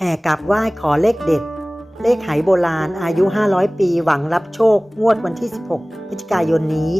แห่กราบไหว้ขอเลขเด็ด เลขไหโบราณอายุ 500 ปีหวังรับโชค งวดวันที่ 16 พฤศจิกายนนี้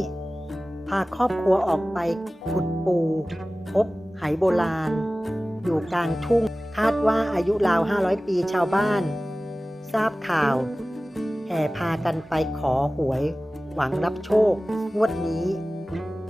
พาครอบครัวออกไปขุดปู พบไหโบราณ อยู่กลางทุ่งคาดว่าอายุราว 500 ปีชาวบ้าน ทราบข่าวแห่พากันไปขอหวย หวังรับโชค งวดนี้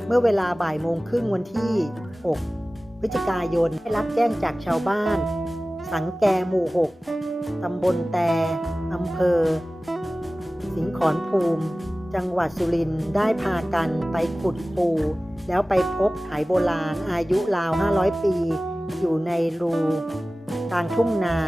เมื่อเวลาบ่ายโมงครึ่งวันที่ 6 พฤศจิกายนได้รับแจ้งจากชาวบ้าน สังแกหมู่ 6 ตำบลแต่ อำเภอ สิงขอนภูมิ จังหวัดสุรินทร์ได้พากันไปขุดปู แล้วไปพบไหโบราณอายุราว 500 ปี อยู่ในรูกลางทุ่งนา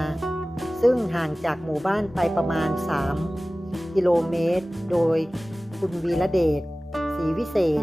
ซึ่งห่างจากหมู่บ้านไปประมาณ 3 กิโลเมตร โดยคุณวีระเดชศรีวิเศษ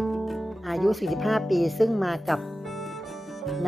อายุ 45 ปีซึ่งมากับ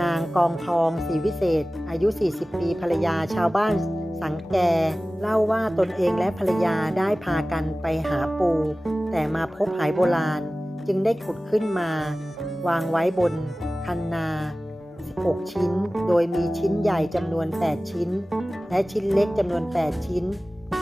นางกองทองศรีวิเศษ อายุ 40 ปีภรรยาชาวบ้านสังแก เล่าว่าตนเองและภรรยาได้พากันไปหาปู แต่มาพบหายโบราณ จึงได้ขุดขึ้นมา วางไว้บนคันนา 16 ชิ้น โดยมีชิ้นใหญ่จำนวน 8 ชิ้น และชิ้นเล็กจำนวน 8 ชิ้น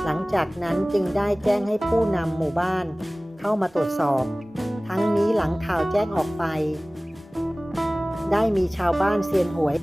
หลังจากนั้นจึงได้แจ้งให้ผู้นำหมู่บ้าน เข้ามาตรวจสอบ ทั้งนี้หลังข่าวแจ้งออกไป ได้มีชาวบ้านเซียนหวย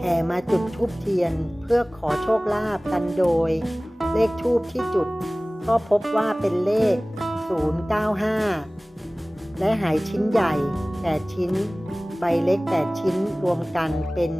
แห่มาจุดทูบเทียนเพื่อขอโชคลาภกันโดย เลขทูบที่จุด ก็พบว่าเป็นเลข 095 และหายชิ้นใหญ่ 8 ชิ้น ใบเล็ก 8 ชิ้นรวมกันเป็น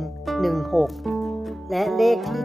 16 และเลขที่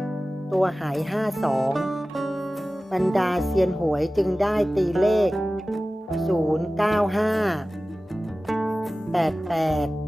ตัวหาย 52 บรรดาเซียนหวยจึงได้ตีเลข 095 88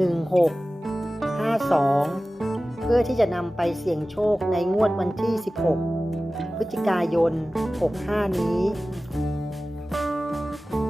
1652 เพื่อที่จะนำไปเสี่ยงโชคในงวดวันที่ 16 พฤศจิกายน 65 นี้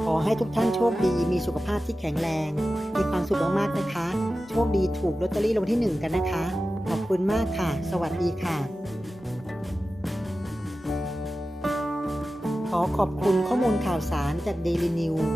ขอให้ทุกท่านโชคดีมีสุขภาพที่แข็งแรง มีความสุขมากๆนะคะ โชคดีถูกลอตเตอรี่รางวัลที่ 1 กันนะคะ ขอบคุณมากค่ะ สวัสดีค่ะขอขอบคุณข้อมูลข่าวสารจาก Daily News